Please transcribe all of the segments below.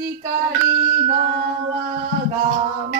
光のわがま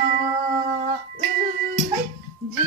はいジン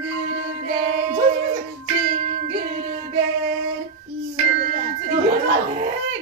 グルベル。ジングルベル。鈴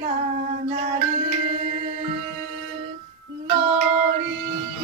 が鳴る森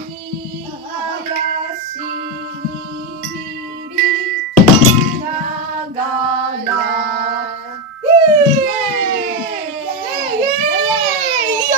に林に響きながら。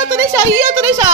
イエーイイエーイいい音でしょいい音でしょ